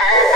Surprised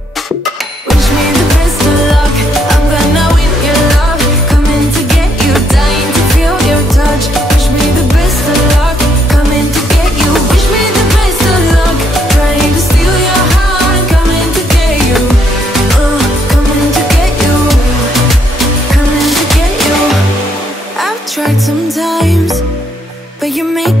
had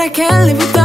the guts to figure out how I feel about you.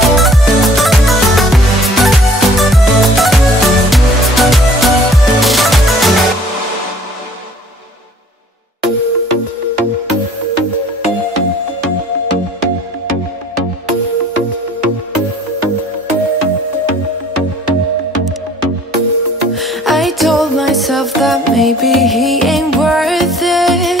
Maybe he ain't worth it.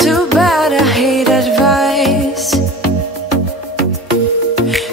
Too bad I hate advice.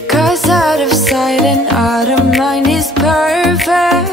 Cause out of sight and out of mind is perfect.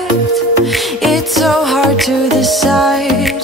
It's so hard to decide.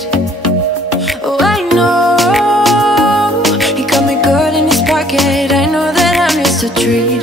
Oh, I know. He got me good in his pocket. I know that I'm just a dream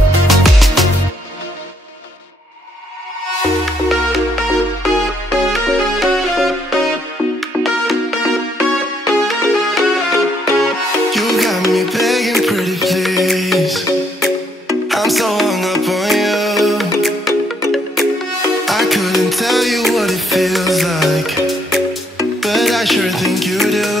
couldn't tell you what it feels like, but I sure think you do.